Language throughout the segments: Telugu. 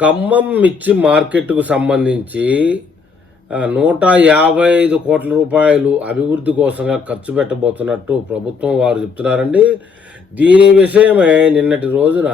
ఖమ్మం మిర్చి మార్కెట్కు సంబంధించి నూట యాభై ఐదు కోట్ల రూపాయలు అభివృద్ధి కోసంగా ఖర్చు పెట్టబోతున్నట్టు ప్రభుత్వం వారు చెప్తున్నారండి. దీని విషయమై నిన్నటి రోజున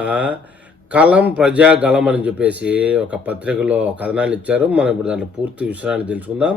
కలం ప్రజాగలం అని చెప్పేసి ఒక పత్రికలో కథనాన్ని ఇచ్చారు. మనం ఇప్పుడు దాంట్లో పూర్తి విషయాన్ని తెలుసుకుందాం.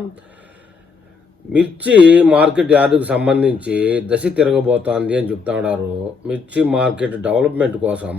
మిర్చి మార్కెట్ యార్డుకు సంబంధించి దశ తిరగబోతోంది అని చెప్తా ఉన్నారు మిర్చి మార్కెట్ డెవలప్మెంట్ కోసం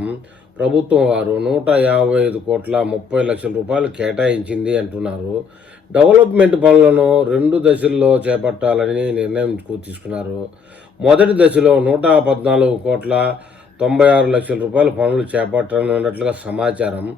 ప్రభుత్వం వారు నూట యాభై ఐదు కోట్ల ముప్పై లక్షల రూపాయలు కేటాయించింది అంటున్నారు. డెవలప్మెంట్ పనులను రెండు దశల్లో చేపట్టాలని నిర్ణయం తీసుకున్నారు. మొదటి దశలో నూట పద్నాలుగు కోట్ల తొంభై ఆరు లక్షల రూపాయల పనులు చేపట్టనున్నట్లుగా సమాచారం.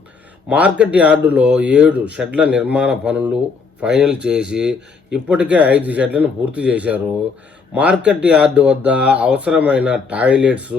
మార్కెట్ యార్డులో ఏడు షెడ్ల నిర్మాణ పనులు ఫైనల్ చేసి ఇప్పటికే ఐదు షెడ్లను పూర్తి చేశారు. మార్కెట్ యార్డు వద్ద అవసరమైన toilets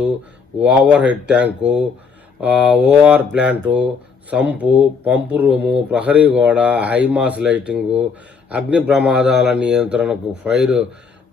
overhead tank O R plant sump pump room ప్రహరీ గోడ హైమాస్ లైటింగు అగ్ని ప్రమాదాల నియంత్రణకు ఫైర్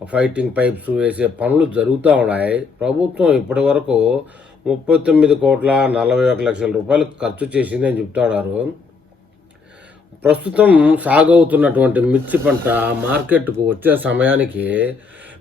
ఫైటింగ్ పైప్స్ వేసే పనులు జరుగుతూ ఉన్నాయి. ప్రభుత్వం ఇప్పటి వరకు ముప్పై తొమ్మిది కోట్ల నలభై ఒక లక్షల రూపాయలు ఖర్చు చేసింది అని చెప్తున్నారు ప్రస్తుతం సాగవుతున్నటువంటి మిర్చి పంట మార్కెట్కు వచ్చే సమయానికి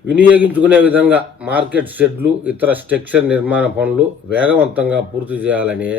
వినియోగించుకునే విధంగా మార్కెట్ షెడ్లు ఇతర స్ట్రక్చర్ నిర్మాణ పనులు వేగవంతంగా పూర్తి చేయాలని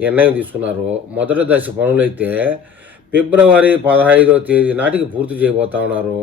నిర్ణయం తీసుకున్నారు. మొదటి దశ పనులైతే ఫిబ్రవరి పదహైదో తేదీ నాటికి పూర్తి చేయబోతా ఉన్నారు.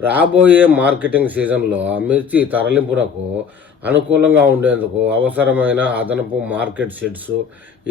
రాబోయే మార్కెటింగ్ సీజన్లో మిర్చి తరలింపునకు అనుకూలంగా ఉండేందుకు అవసరమైన అదనపు మార్కెట్ షెడ్స్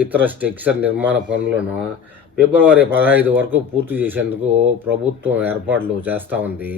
ఇతర స్ట్రక్చర్ నిర్మాణ పనులను ఫిబ్రవరి పదహైదు వరకు పూర్తి చేసేందుకు ప్రభుత్వం ఏర్పాట్లు చేస్తూ ఉంది.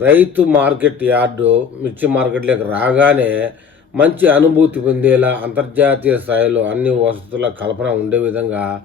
రైతు మార్కెట్ యార్డు మిర్చి మార్కెట్లోకి రాగానే మంచి అనుభూతి పొందేలా అంతర్జాతీయ స్థాయిలో అన్ని వసతుల కల్పన ఉండే విధంగా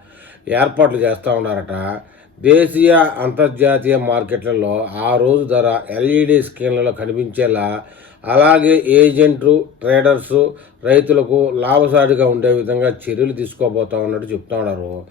ఏర్పాట్లు చేస్తూ ఉన్నారట. దేశీయ అంతర్జాతీయ మార్కెట్లలో ఆ రోజు ధర ఎల్ఈడి స్క్రీన్లలో కనిపించేలా అలాగే ఏజెంట్లు ట్రేడర్స్ రైతులకు లాభసాటిగా ఉండే విధంగా చర్యలు తీసుకోబోతా ఉన్నట్టు చెప్తా ఉన్నారు.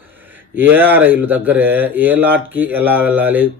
ఏఆర్ఐలు దగ్గరే ఏ లాట్కి ఎలా వెళ్ళాలి?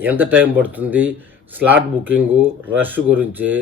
ఎంత టైం పడుతుంది? స్లాట్ బుకింగు రష్ గురించి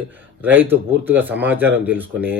రైతు పూర్తిగా సమాచారం తెలుసుకుని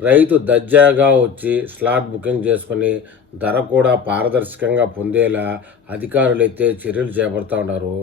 రైతు దర్జాగా వచ్చి స్లాట్ బుకింగ్ చేసుకుని ధర కూడా పారదర్శకంగా పొందేలా అధికారులైతే చర్యలు చేపడుతూ ఉన్నారు.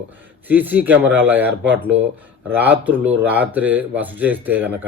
సీసీ కెమెరాల ఏర్పాట్లు రాత్రులు రాత్రి బస చేస్తే గనక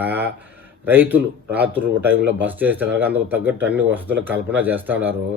రైతులు రాత్రులు టైంలో బస చేస్తే కనుక అందుకు తగ్గట్టు అన్ని వసతులు కల్పన చేస్తూ ఉన్నారు.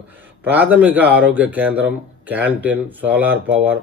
ప్రాథమిక ఆరోగ్య కేంద్రం canteen solar power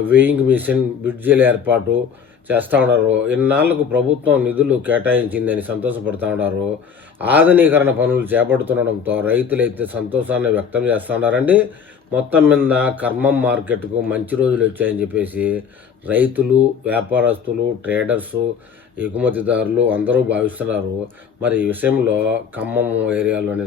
weighing machine బ్రిడ్జీల ఏర్పాటు చేస్తూ ఉన్నారు. ఇన్నాళ్ళకు ప్రభుత్వం నిధులు కేటాయించిందని సంతోషపడుతూ ఉన్నారు. ఆధునీకరణ పనులు చేపడుతుండడంతో రైతులైతే సంతోషాన్ని వ్యక్తం చేస్తూ ఉన్నారండి. మొత్తం మీద కర్మం మార్కెట్కు మంచి రోజులు వచ్చాయని చెప్పేసి రైతులు వ్యాపారస్తులు ట్రేడర్సు ఎగుమతిదారులు అందరూ భావిస్తున్నారు. మరి ఈ విషయంలో ఖమ్మం ఏరియాలోని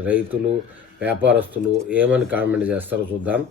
రైతులు వ్యాపారస్తులు ఏమని కామెంట్ చేస్తారో చూద్దాం.